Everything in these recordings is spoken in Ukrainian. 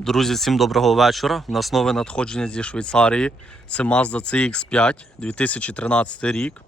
Друзі, всім доброго вечора. У нас нове надходження зі Швейцарії. Це Mazda CX5 2013 рік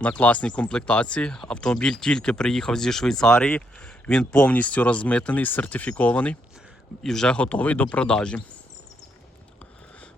на класній комплектації. Автомобіль тільки приїхав зі Швейцарії. Він повністю розмитений, сертифікований і вже готовий до продажі.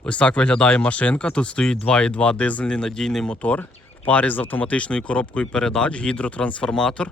Ось так виглядає машинка. Тут стоїть 2,2 дизельний надійний мотор в парі з автоматичною коробкою передач, гідротрансформатор.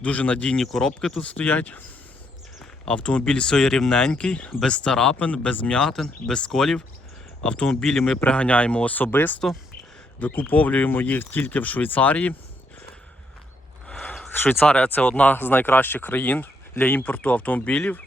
Дуже надійні коробки тут стоять. Автомобіль все рівненький, без царапин, без м'ятин, без сколів. Автомобілі ми приганяємо особисто, викуповуємо їх тільки в Швейцарії. Швейцарія це одна з найкращих країн для імпорту автомобілів.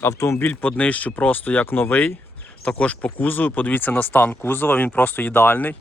Автомобіль по днищу просто як новий. Також по кузову. Подивіться на стан кузова, він просто ідеальний.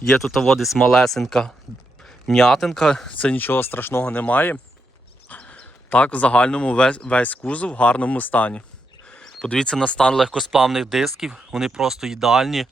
Є тут водись малесенька м'ятинка, це нічого страшного немає. Так, в загальному весь, весь кузов в гарному стані. Подивіться на стан легкосплавних дисків, вони просто ідеальні.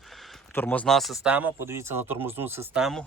Тормозна система, подивіться на тормозну систему.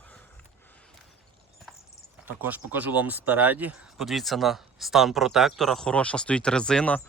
Також покажу вам спереді. Подивіться на стан протектора, хороша стоїть резина.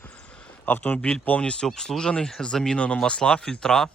Автомобіль повністю обслужений, замінено масла, фільтра.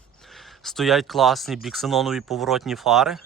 Стоять класні біксенонові поворотні фари,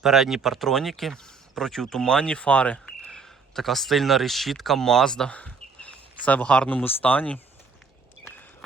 передні партроніки, протитуманні фари. Така стильна решітка Mazda. Все в гарному стані.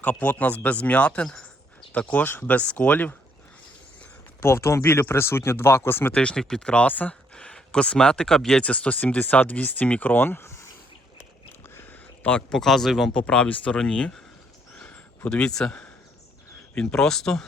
Капот у нас без м'ятин, також без сколів. По автомобілю присутні два косметичних підкраси. Косметика б'ється 170-200 мікрон. Так, показую вам по правій стороні. Подивіться, він просто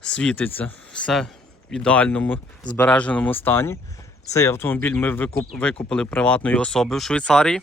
світиться. Все в ідеальному збереженому стані. Цей автомобіль ми викупили приватної особи в Швейцарії.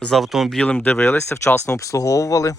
За автомобілем дивилися, вчасно обслуговували.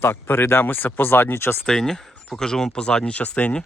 Так, перейдемося по задній частині. Покажу вам по задній частині.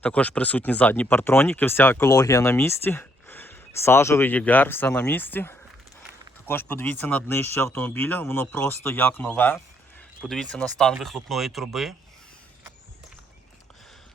Також присутні задні партроніки, вся екологія на місці. Сажовий ЄГР, все на місці. Також подивіться на днище автомобіля, воно просто як нове. Подивіться на стан вихлопної труби.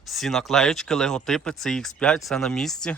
Всі наклеєчки, логотипи, це X5, все на місці.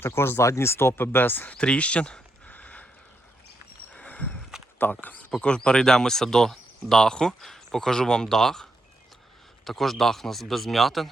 Також задні стопи без тріщин. Так, покажу, перейдемося до даху. Покажу вам дах. Також дах у нас без м'ятин.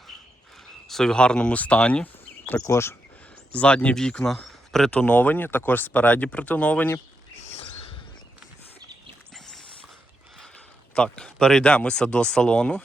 Все в гарному стані. Також задні вікна притоновані, також спереді притоновані. Так, перейдемося до салону.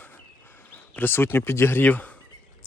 Присутній підігрів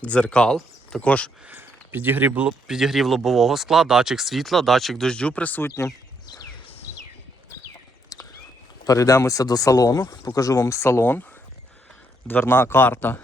дзеркал. Також підігрів, підігрів лобового скла, датчик світла, датчик дощу присутній. Перейдемося до салону, покажу вам салон. Дверна карта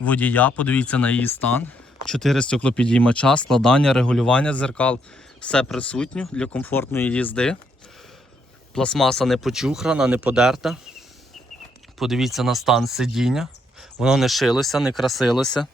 водія, подивіться на її стан. Чотири стеклопідіймача, складання, регулювання дзеркал. Все присутнє для комфортної їзди. Пластмаса не почухрана, не подерта. Подивіться на стан сидіння. Воно не шилося, не красилося.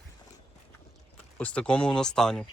Ось такому воно стані.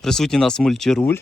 Присутній у нас мультируль.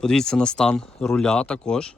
Подивіться на стан руля також.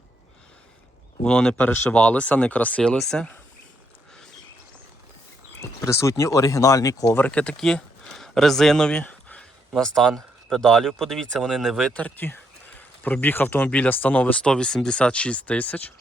Воно не перешивалося, не красилося. Присутні оригінальні коврики такі резинові. На стан педалів. Подивіться, вони не витерті. Пробіг автомобіля становить 186 тисяч.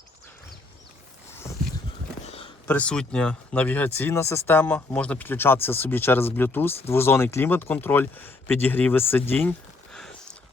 Присутня навігаційна система, можна підключатися собі через Bluetooth, двозонний клімат-контроль, підігріви сидінь.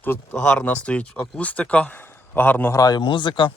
Тут гарна стоїть акустика, гарно грає музика.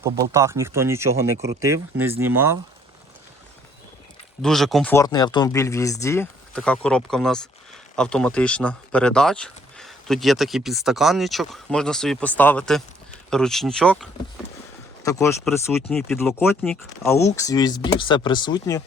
По болтах ніхто нічого не крутив, не знімав. Дуже комфортний автомобіль в їзді. Така коробка в нас автоматична передач. Тут є такий підстаканничок, можна собі поставити ручничок. Також присутній підлокотник, AUX, USB, все присутнє.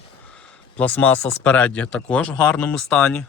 Пластмаса спереді також в гарному стані.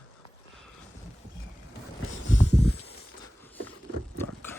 Так.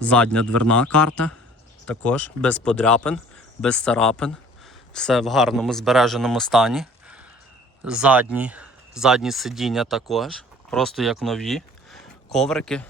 Задня дверна карта. Також без подряпин, без царапин. Все в гарному збереженому стані. Задні, задні сидіння також. Просто як нові. Коврики.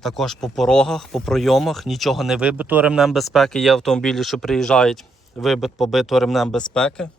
Також по порогах, по пройомах, нічого не вибито ремнем безпеки. Є автомобілі, що приїжджають, вибит, побито ремнем безпеки.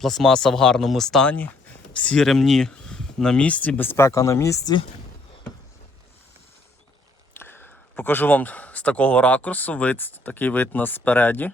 Пластмаса в гарному стані. Всі ремні на місці, безпека на місці. Покажу вам з такого ракурсу вид, такий вид у нас спереді.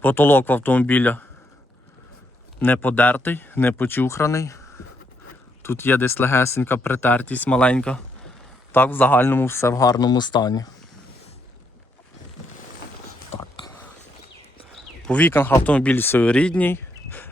Потолок в автомобіля не подертий, не почухраний. Тут є десь легесенька притертість маленька. Так, в загальному все в гарному стані. Так. По вікнах автомобіль все рідній.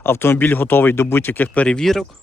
Автомобіль готовий до будь-яких перевірок.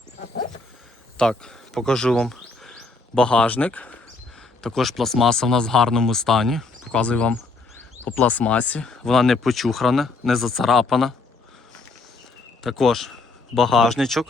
Так, покажу вам багажник. Також пластмаса в нас в гарному стані. Показую вам по пластмасі. Вона не почухрана, не зацарапана. Також багажничок.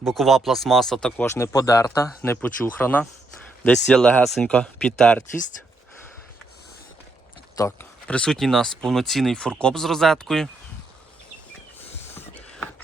Бокова пластмаса також не подерта, не почухрана. Десь є легесенька підтертість. Так. Присутній у нас повноцінний фуркоп з розеткою.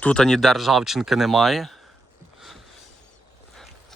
Тут ані державчинки немає.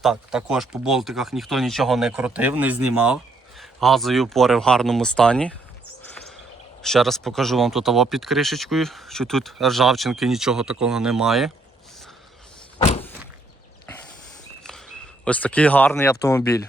Так, також по болтиках ніхто нічого не крутив, не знімав. Газові опори в гарному стані. Ще раз покажу вам тут аво під кришечкою, що тут ржавчинки нічого такого немає. Ось такий гарний автомобіль.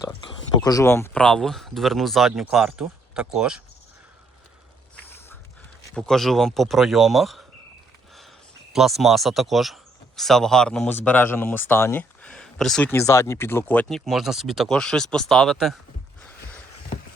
Так, покажу вам праву дверну задню карту також. Покажу вам по пройомах. Пластмаса також. Все в гарному збереженому стані. Присутній задній підлокотник, можна собі також щось поставити.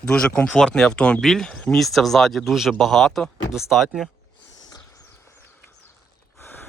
Дуже комфортний автомобіль, місця взаді дуже багато, достатньо.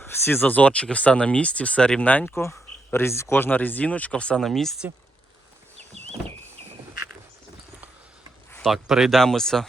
Всі зазорчики, все на місці, все рівненько. Кожна резиночка, все на місці. Так, перейдемося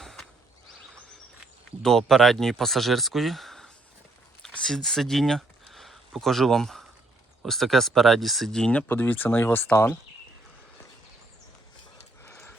до передньої пасажирської сидіння. Покажу вам ось таке спереді сидіння. Подивіться на його стан.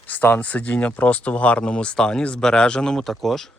Стан сидіння просто в гарному стані, збереженому також.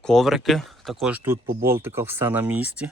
Коврики, також тут по болтиках все на місці.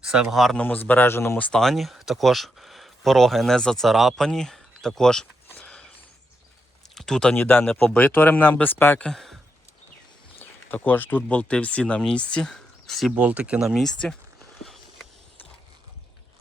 Все в гарному збереженому стані. Також пороги не зацарапані. Також тут ніде не побито ремнем безпеки. Також тут болти всі на місці. Всі болтики на місці.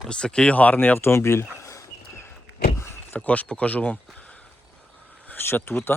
Ось такий гарний автомобіль. Також покажу вам ще тут.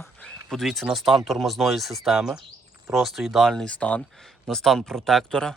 Подивіться на стан тормозної системи. Просто ідеальний стан. На стан протектора.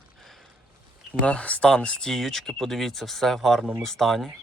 На стан стіючки, подивіться, все в гарному стані.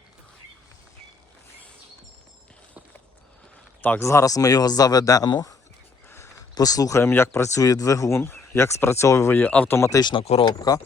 Так, зараз ми його заведемо. Послухаємо, як працює двигун, як спрацьовує автоматична коробка.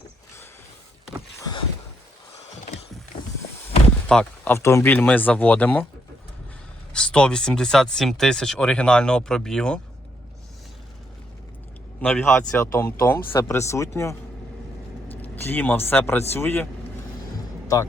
Так, автомобіль ми заводимо. 187 тисяч оригінального пробігу. Навігація Том-Том, все присутньо. Кліма, все працює. Так.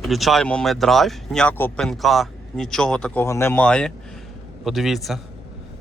Включаємо ми драйв, ніякого пинка, нічого такого немає. Подивіться,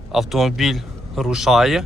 автомобіль рушає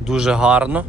дуже гарно.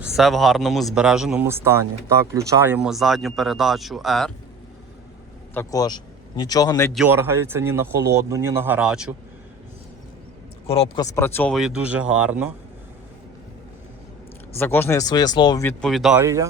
Все в гарному збереженому стані. Так, включаємо задню передачу R. Також нічого не дергається ні на холодну, ні на гарячу. Коробка спрацьовує дуже гарно. За кожне своє слово відповідаю я.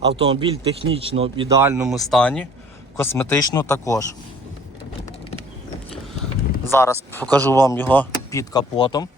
Автомобіль технічно в ідеальному стані, косметично також. Зараз покажу вам його під капотом.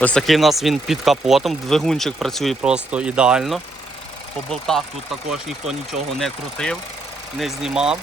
Ось такий у нас він під капотом, двигунчик працює просто ідеально. По болтах тут також ніхто нічого не крутив, не знімав.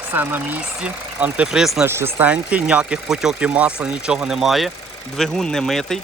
Все на місці. Антифриз на чистенький, ніяких потьоків масла, нічого немає. Двигун не митий.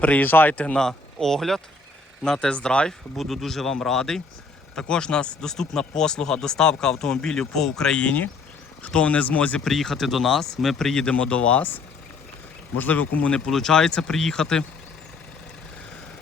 Приїжджайте на огляд, на тест-драйв, буду дуже вам радий. Також у нас доступна послуга доставка автомобілів по Україні. Хто не змозі приїхати до нас, ми приїдемо до вас. Можливо, кому не виходить приїхати.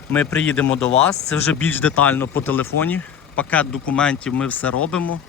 Ми приїдемо до вас. Це вже більш детально по телефоні. Пакет документів ми все робимо.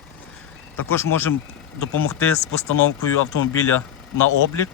Також можемо допомогти з постановкою автомобіля на облік.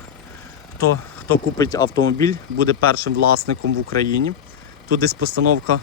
Хто, хто купить автомобіль, буде першим власником в Україні. Тут десь постановка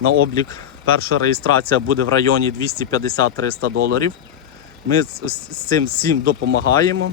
на облік. Перша реєстрація буде в районі 250-300 доларів. Ми з, цим всім допомагаємо.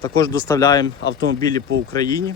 Також доставляємо автомобілі по Україні.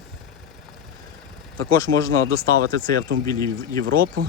Також можна доставити цей автомобіль в Європу.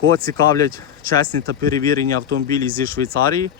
Кого цікавлять чесні та перевірені автомобілі зі Швейцарії,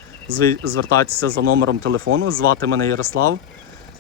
звертайтеся за номером телефону. Звати мене Ярослав.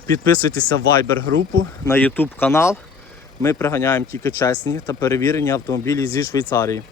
Підписуйтеся в Viber групу на YouTube канал. Ми приганяємо тільки чесні та перевірені автомобілі зі Швейцарії.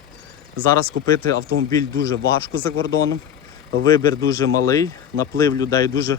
Зараз купити автомобіль дуже важко за кордоном. Вибір дуже малий, наплив людей дуже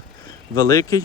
великий.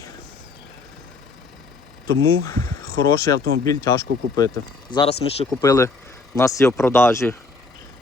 Тому хороший автомобіль тяжко купити. Зараз ми ще купили, у нас є в продажі,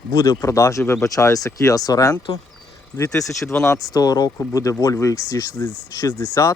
буде в продажі, вибачаюся, Kia Sorento 2012 року, буде Volvo XC60,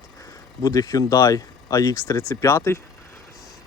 буде Hyundai AX35.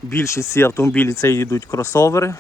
Більшість всі автомобілі це йдуть кросовери.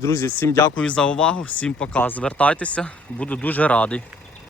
Друзі, всім дякую за увагу, всім пока. Звертайтеся, буду дуже радий.